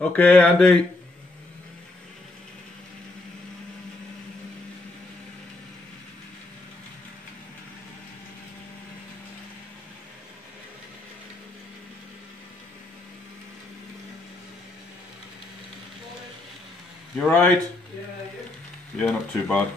Okay, Andy. You are right? Yeah, Yeah, not too bad.